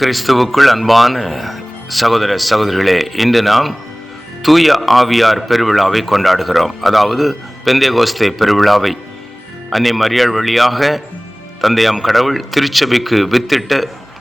கிறிஸ்துவுக்குள் அன்பான சகோதர சகோதரிகளே இன்று நாம் தூய ஆவியார் பெருவிழாவை கொண்டாடுகிறோம். அதாவது பெந்தேகோஸ்தே பெருவிழாவை அன்னை மரியாள் வழியாக தந்தையாம் கடவுள் திருச்சபைக்கு வித்திட்ட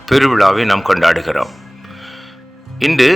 பெருவிழாவை நாம் கொண்டாடுகிறோம். இன்று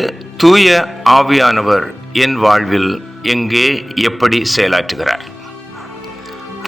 தூய ஆவியானவர் என் வாழ்வில் எங்கே எப்படி செயலாற்றுகிறார்?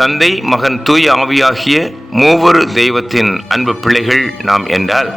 தந்தை மகன் தூய ஆவியாகிய மூவொரு தெய்வத்தின் அன்பு பிள்ளைகள் நாம் என்றால்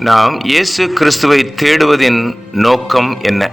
நாம் இயேசு கிறிஸ்துவை தேடுவதின் நோக்கம் என்ன?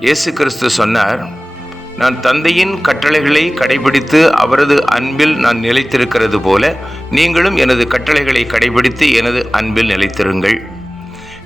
இயேசு கிறிஸ்து சொன்னார் நான் தந்தையின் கட்டளைகளை கடைபிடித்து அவரது அன்பில் நான் நிலைத்திருக்கிறது போல நீங்களும் எனது கட்டளைகளை கடைபிடித்து எனது அன்பில் நிலைத்திருங்கள்.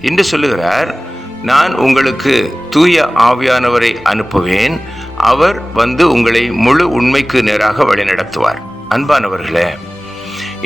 என்று சொல்லுகிறார் நான் உங்களுக்கு தூய ஆவியானவரை அனுப்புவேன். அவர் வந்து உங்களை முழு உண்மைக்கு நேராக வழிநடத்துவார். அன்பானவர்களே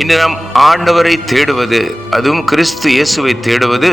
இன்று நாம் ஆண்டவரை தேடுவது அதுவும் கிறிஸ்து இயேசுவை தேடுவது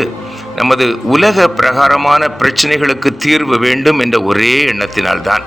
நமது உலக பிரகாரமான பிரச்சனைகளுக்கு தீர்வு வேண்டும் என்ற ஒரே எண்ணத்தினால்தான்.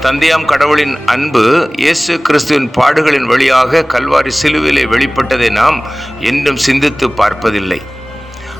தந்தையாம் கடவுளின் அன்பு இயேசு கிறிஸ்துவின் பாடுகளின் வழியாக கல்வாரி சிலுவிலே வெளிப்பட்டதை நாம் என்றும் சிந்தித்து பார்ப்பதில்லை.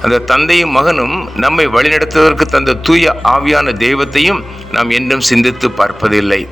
அந்த தந்தையும் மகனும் நம்மை வழிநடத்துவதற்கு தந்த தூய ஆவியான தெய்வத்தையும் நாம் என்றும் சிந்தித்து பார்ப்பதில்லை.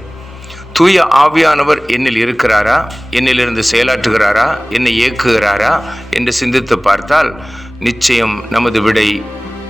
தூய ஆவியானவர் என்னில் இருக்கிறாரா? என்னிலிருந்து செயலாற்றுகிறாரா? என்னை இயக்குகிறாரா என்று சிந்தித்து பார்த்தால் நிச்சயம் நமது விடை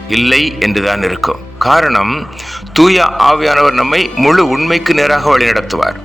இல்லை என்றுதான் இருக்கும். காரணம் தூய ஆவியானவர் நம்மை முழு உண்மைக்கு நேராக வழிநடத்துவார்.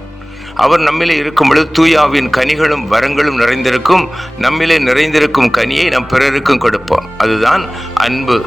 அவர் நம்மிலே இருக்கும் பொழுது தூய ஆவியின் கனிகளும் வரங்களும் நிறைந்திருக்கும் நம்மிலே நிறைந்திருக்கும் கனியை நாம் பிறருக்கும் கொடுப்போம். அதுதான் அன்பு.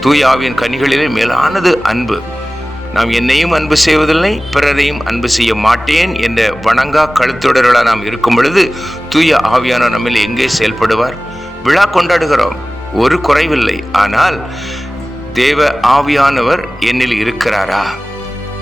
தூயாவின் ஆவியின் கனிகளிலே மேலானது அன்பு. நாம் என்னையும் அன்பு செய்வதில்லை பிறரையும் அன்பு செய்ய மாட்டேன் என்ற வணங்கா கழுத்தொடர்களாக நாம் இருக்கும் பொழுது தூய ஆவியான நம்மில் எங்கே செயல்படுவார்? விழா கொண்டாடுகிறோம் ஒரு குறைவில்லை. ஆனால் தேவ ஆவியானவர் என்னில் இருக்கிறாரா?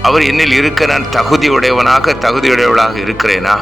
அவர் என்னில் இருக்க நான் தகுதியுடையவனாக தகுதியுடையவளாக இருக்கிறேனா?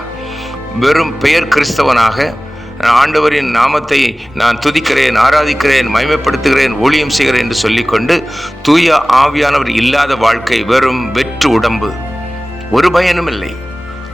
வெறும் பெயர் கிறிஸ்தவனாக ஆண்டவரின் நாமத்தை நான் துதிக்கிறேன் ஆராதிக்கிறேன் மகிமைப்படுத்துகிறேன் ஊழியம் செய்கிறேன் என்று சொல்லிக்கொண்டு தூய ஆவியானவர் இல்லாத வாழ்க்கை வெறும் வெற்று உடம்பு. ஒரு பயனும் இல்லை.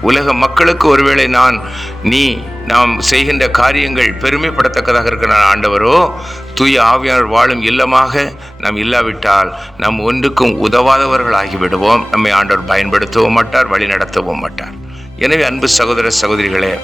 உலக மக்களுக்கு ஒருவேளை நான் நீ நாம் செய்கின்ற காரியங்கள் பெருமைப்படத்தக்கதாக இருக்கிற ஆண்டவரோ தூய ஆவியானவர் வாழும் இல்லமாக நாம் இல்லாவிட்டால் நாம் ஒன்றுக்கும் உதவாதவர்கள் ஆகிவிடுவோம் நம்மை ஆண்டவர் பயன்படுத்தவும் மாட்டார் வழி நடத்தவும் மாட்டார். எனவே அன்பு சகோதர சகோதரிகளே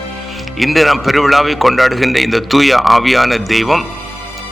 இன்று நாம் பெருவிழாவை கொண்டாடுகின்ற இந்த தூய ஆவியான தெய்வம்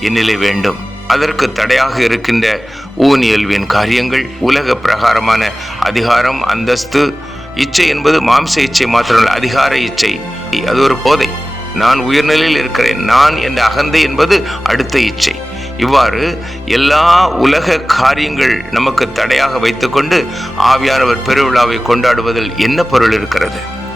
என்னிலே வேண்டும். அதற்கு தடையாக இருக்கின்ற ஊனியல்வின் காரியங்கள் உலக பிரகாரமான அதிகாரம் அந்தஸ்து இச்சை என்பது மாம்ச இச்சை மாத்திரமல்ல அதிகார இச்சை. அது ஒரு போதை. நான் உயர்நிலையில் இருக்கிறேன். நான் என்ற அகந்தை என்பது அடுத்த இச்சை. இவ்வாறு எல்லா உலக காரியங்கள் நமக்கு தடையாக வைத்துக்கொண்டு ஆவியானவர் பெருவிழாவை கொண்டாடுவதில் என்ன பொருள் இருக்கிறது?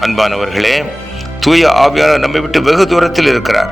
அன்பானவர்களே தூய ஆவியானவர் நம்மை விட்டு வெகு தூரத்தில் இருக்கிறார்.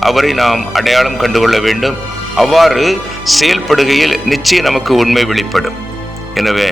அவரை நாம் அடையாளம் கண்டுகொள்ள வேண்டும். அவ்வாறு செயல்படுகையில் நிச்சயம் நமக்கு உண்மை வெளிப்படும். எனவே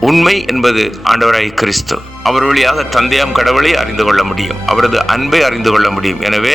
உண்மை என்பது ஆண்டவராய் கிறிஸ்து. அவர் வழியாக தந்தையாம் கடவுளை அறிந்து கொள்ள முடியும். அவரது அன்பை அறிந்து கொள்ள முடியும். எனவே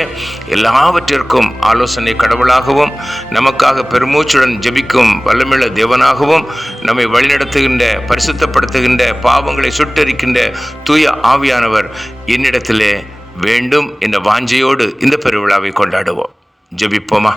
எல்லாவற்றிற்கும் ஆலோசனை கடவுளாகவும் நமக்காக பெருமூச்சுடன் ஜெபிக்கும் வல்லமிழ தேவனாகவும் நம்மை வழிநடத்துகின்ற பரிசுத்தப்படுத்துகின்ற பாவங்களை சுட்டரிக்கின்ற தூய ஆவியானவர் என்னிடத்திலே வேண்டும் என்ற வாஞ்சையோடு இந்த பெருவிழாவை கொண்டாடுவோம். ஜபிப்போமா?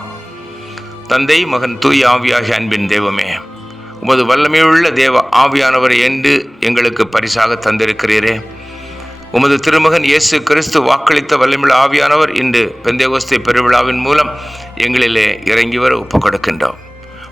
தந்தை மகன் தூய ஆவியாகிய அன்பின் தெய்வமே உமது வல்லமையுள்ள தேவ ஆவியானவர் என்று எங்களுக்கு பரிசாக தந்திருக்கிறீரே. உமது திருமகன் இயேசு கிறிஸ்து வாக்களித்த வல்லமையுள்ள ஆவியானவர் இன்று பெந்தேகோஸ்தை பெருவிழாவின் மூலம் எங்களிலே இறங்கி வர ஒப்புக் கொடுக்கின்றோம்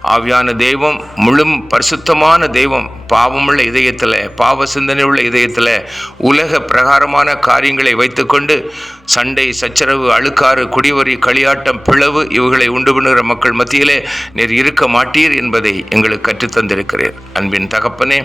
ஆவியான தெய்வம் முழும் பரிசுத்தமான தெய்வம் பாவமுள்ள இதயத்தில் பாவ சிந்தனை உள்ள இதயத்தில் உலக பிரகாரமான காரியங்களை வைத்துக்கொண்டு சண்டை சச்சரவு அழுக்காறு குடிவரி களியாட்டம் பிளவு இவைகளை உண்டு பண்ணுகிற மக்கள் மத்தியிலே நீர் இருக்க மாட்டீர் என்பதை எங்களுக்கு கற்றுத்தந்திருக்கிறீர். அன்பின் தகப்பனே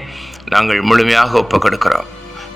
நாங்கள் முழுமையாக ஒப்புக் கொடுக்கிறோம்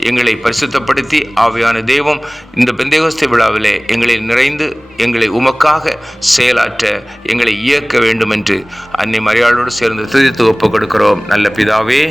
எங்களை பரிசுத்தப்படுத்தி ஆவியான தெய்வம் இந்த பெந்தேகோஸ்தே விழாவிலே எங்களை நிறைந்து எங்களை உமக்காக செயலாற்ற எங்களை இயக்க வேண்டும் என்று அன்னை மரியாளோடு சேர்ந்து துதித்து ஒப்புக் கொடுக்கிறோம் நல்ல பிதாவே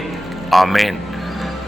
ஆமேன்.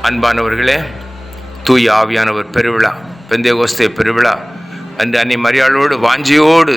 அன்பானவர்களே தூய ஆவியானவர் பெருவிழா பெந்தேகோஸ்தே பெருவிழா. அந்த அன்னை மரியாளோடு வாஞ்சியோடு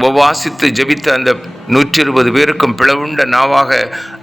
உபவாசித்து ஜெபித்த அந்த நூற்றி இருபது பேருக்கும் பிளவுண்ட நாவாக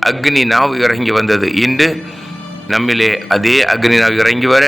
அக்னி நாவு இறங்கி வந்தது. இன்று நம்மிலே அதே அக்னி நாவு இறங்கி வர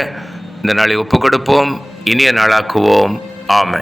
இந்த நாளை ஒப்பு கொடுப்போம் இனிய நாளாக்குவோம். ஆமை